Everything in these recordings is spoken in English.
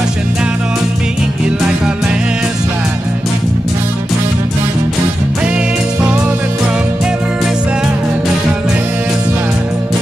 rushing down on me like a landslide. Rain's falling from every side like a landslide.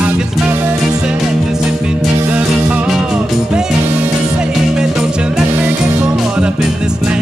I'll get nobody said this if it doesn't hold. Baby, save me, don't you let me get caught up in this land.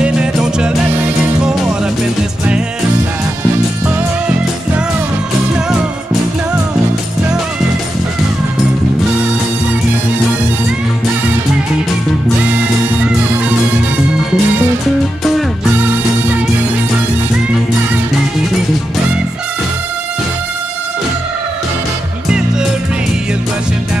Hashem down.